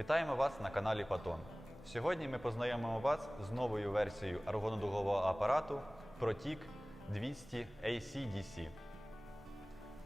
Вітаємо вас на каналі Патон. Сьогодні ми познайомимо вас з новою версією аргонодугового апарату Protic 200 AC-DC.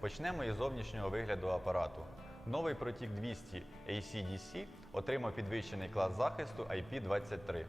Почнемо із зовнішнього вигляду апарату. Новий Protic 200 AC-DC отримав підвищений клас захисту IP23.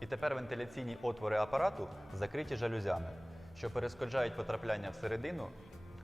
І тепер вентиляційні отвори апарату закриті жалюзями, що перешкоджають потрапляння всередину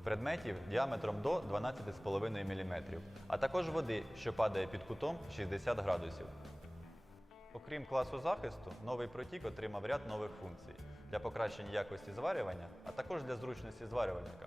предметів діаметром до 12,5 мм, а також води, що падає під кутом 60 градусів. Окрім класу захисту, новий протік отримав ряд нових функцій для покращення якості зварювання, а також для зручності зварювальника.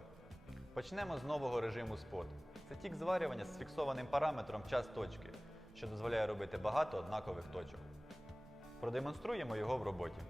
Почнемо з нового режиму спот. Це тік зварювання з фіксованим параметром час точки, що дозволяє робити багато однакових точок. Продемонструємо його в роботі.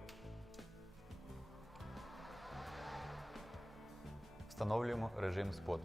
Встановлюємо режим спот.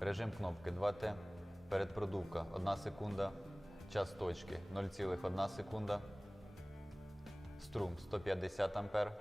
Режим кнопки 2Т. Передпродувка 1 секунда. Час точки 0,1 секунда. Струм 150 ампер.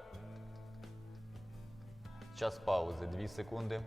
Час паузи 2 секунди.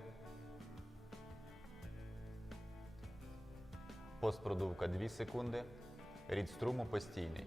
Постпродувка 2 секунди. Рід струму постійний.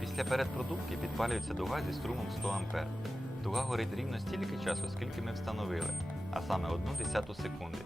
Після передпродувки підпалюється дуга зі струмом 100 А. Дуга горить рівно стільки часу, скільки ми встановили, а саме 1 десяту секунди,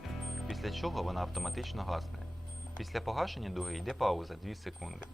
після чого вона автоматично гасне. Після погашення дуги йде пауза 2 секунди.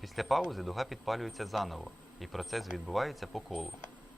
Після паузи дуга підпалюється заново, і процес відбувається по колу.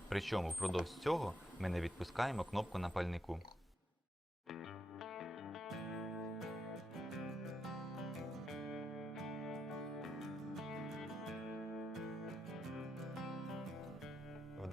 Причому впродовж цього ми не відпускаємо кнопку на пальнику.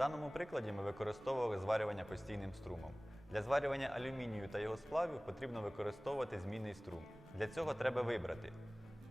Даному прикладі ми використовували зварювання постійним струмом. Для зварювання алюмінію та його сплавів потрібно використовувати змінний струм. Для цього треба вибрати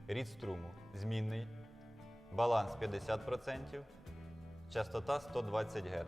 рід струму змінний, баланс 50%, частота 120 Гц.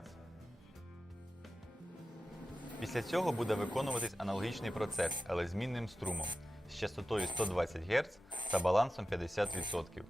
Після цього буде виконуватись аналогічний процес, але змінним струмом з частотою 120 Гц та балансом 50%.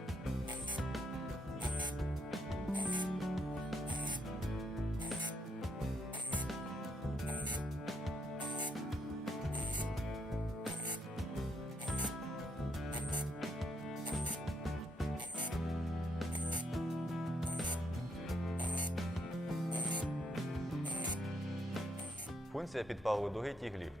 Функція підпалу дуги тігліфт.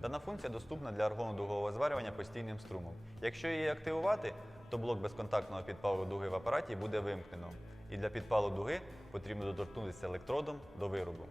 Дана функція доступна для аргонодугового зварювання постійним струмом. Якщо її активувати, то блок безконтактного підпалу дуги в апараті буде вимкнено. І для підпалу дуги потрібно доторкнутися електродом до виробу.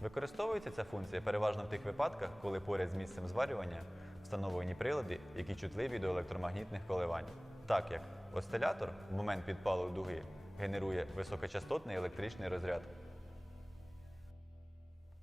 Використовується ця функція переважно в тих випадках, коли поряд з місцем зварювання встановлені прилади, які чутливі до електромагнітних коливань. Так як осцилятор в момент підпалу дуги генерує високочастотний електричний розряд.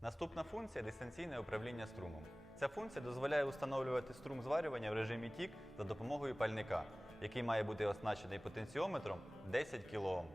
Наступна функція дистанційне управління струмом. Ця функція дозволяє встановлювати струм зварювання в режимі тік за допомогою пальника, який має бути оснащений потенціометром 10 кОм.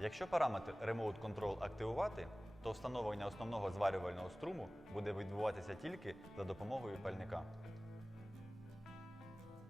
Якщо параметр Remote Control активувати, то встановлення основного зварювального струму буде відбуватися тільки за допомогою пальника.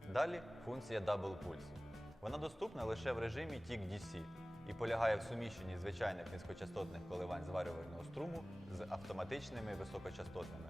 Далі функція Double Pulse. Вона доступна лише в режимі TIC DC і полягає в суміщенні звичайних низькочастотних коливань зварювального струму з автоматичними високочастотними.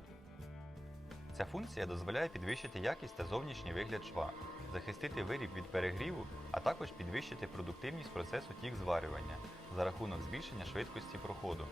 Ця функція дозволяє підвищити якість та зовнішній вигляд шва, захистити виріб від перегріву, а також підвищити продуктивність процесу тік зварювання за рахунок збільшення швидкості проходу.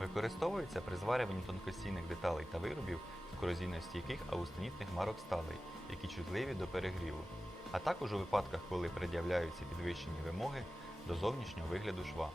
Використовується при зварюванні тонкостійних деталей та виробів з корозійностійких аустенітних марок сталей, які чутливі до перегріву, а також у випадках, коли пред'являються підвищені вимоги до зовнішнього вигляду шва.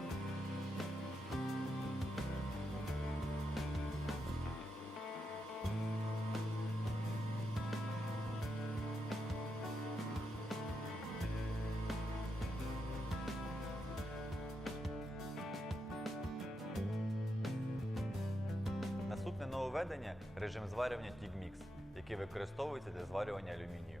Наступне нововведення режим зварювання TIG-Mix, який використовується для зварювання алюмінію.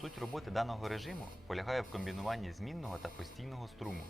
Суть роботи даного режиму полягає в комбінуванні змінного та постійного струму.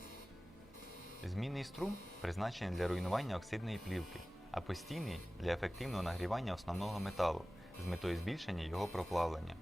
Змінний струм призначений для руйнування оксидної плівки, а постійний для ефективного нагрівання основного металу з метою збільшення його проплавлення.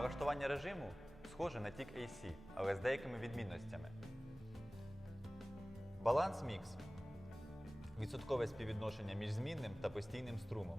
Налаштування режиму схоже на тік AC, але з деякими відмінностями. Баланс мікс відсоткове співвідношення між змінним та постійним струмом.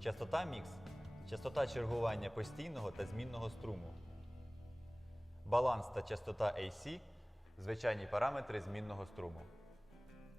Частота мікс частота чергування постійного та змінного струму. Баланс та частота AC звичайні параметри змінного струму.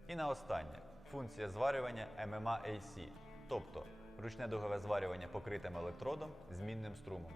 І на останнє функція зварювання MMA AC, тобто ручне дугове зварювання покритим електродом змінним струмом.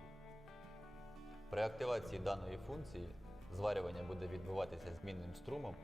При активації даної функції зварювання буде відбуватися змінним струмом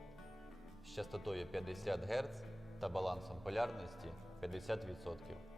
з частотою 50 Гц та балансом полярності 50%.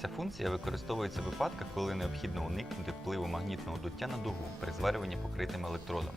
Ця функція використовується в випадках, коли необхідно уникнути впливу магнітного дуття на дугу при зварюванні покритим електродом.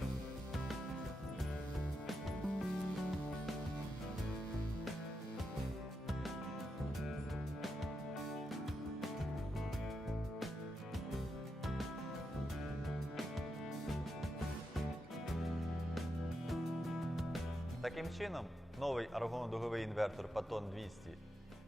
Таким чином, новий аргонодуговий інвертор Paton 200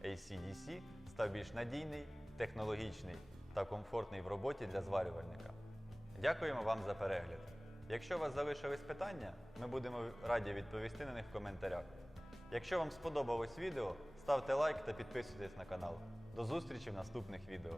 AC-DC став більш надійний, технологічний та комфортний в роботі для зварювальника. Дякуємо вам за перегляд. Якщо у вас залишились питання, ми будемо раді відповісти на них в коментарях. Якщо вам сподобалось відео, ставте лайк та підписуйтесь на канал. До зустрічі в наступних відео.